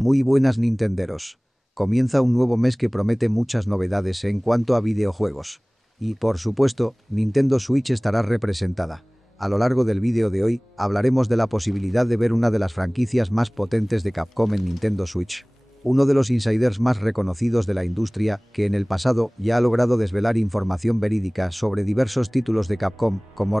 Muy buenas Nintenderos. Comienza un nuevo mes que promete muchas novedades en cuanto a videojuegos. Y, por supuesto, Nintendo Switch estará representada. A lo largo del vídeo de hoy, hablaremos de la posibilidad de ver una de las franquicias más potentes de Capcom en Nintendo Switch uno de los insiders más reconocidos de la industria, que en el pasado ya ha logrado desvelar información verídica sobre diversos títulos de Capcom, como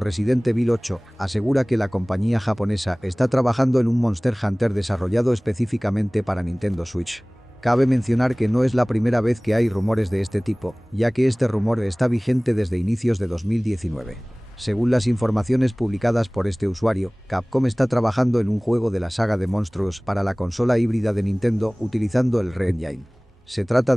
Resident Evil 8, asegura que la compañía japonesa está trabajando en un Monster Hunter desarrollado específicamente para Nintendo Switch. Cabe mencionar que no es la primera vez que hay rumores de este tipo, ya que este rumor está vigente desde inicios de 2019. Según las informaciones publicadas por este usuario, Capcom está trabajando en un juego de la saga de monstruos para la consola híbrida de Nintendo utilizando el Re-Engine. Se trata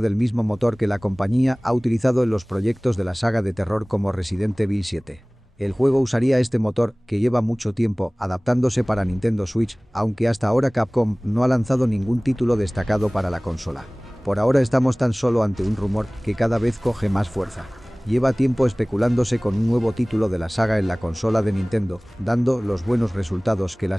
del mismo motor que la compañía ha utilizado en los proyectos de la saga de terror como Resident Evil 7. El juego usaría este motor, que lleva mucho tiempo adaptándose para Nintendo Switch, aunque hasta ahora Capcom no ha lanzado ningún título destacado para la consola. Por ahora estamos tan solo ante un rumor que cada vez coge más fuerza lleva tiempo especulándose con un nuevo título de la saga en la consola de Nintendo, dando los buenos resultados que la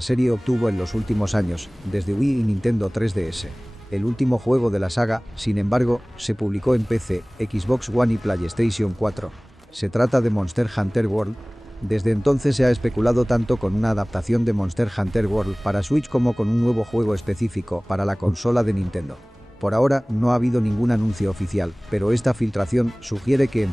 serie obtuvo en los últimos años, desde Wii y Nintendo 3DS. El último juego de la saga, sin embargo, se publicó en PC, Xbox One y PlayStation 4. Se trata de Monster Hunter World. Desde entonces se ha especulado tanto con una adaptación de Monster Hunter World para Switch como con un nuevo juego específico para la consola de Nintendo. Por ahora no ha habido ningún anuncio oficial, pero esta filtración sugiere que en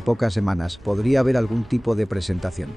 pocas semanas podría haber algún tipo de presentación.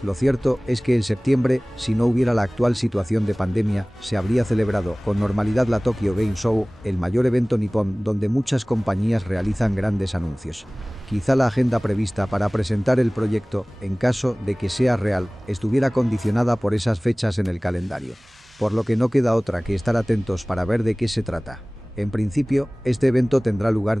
Lo cierto es que en septiembre, si no hubiera la actual situación de pandemia, se habría celebrado con normalidad la Tokyo Game Show, el mayor evento nipón donde muchas compañías realizan grandes anuncios. Quizá la agenda prevista para presentar el proyecto, en caso de que sea real, estuviera condicionada por esas fechas en el calendario. Por lo que no queda otra que estar atentos para ver de qué se trata. En principio, este evento tendrá lugar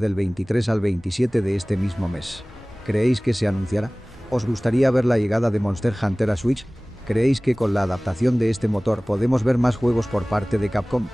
del 23 al 27 de este mismo mes. ¿Creéis que se anunciará? ¿Os gustaría ver la llegada de Monster Hunter a Switch? ¿Creéis que con la adaptación de este motor podemos ver más juegos por parte de Capcom?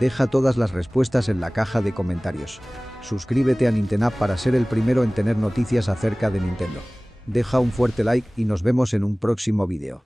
Deja todas las respuestas en la caja de comentarios. Suscríbete a Nintenap para ser el primero en tener noticias acerca de Nintendo. Deja un fuerte like y nos vemos en un próximo vídeo.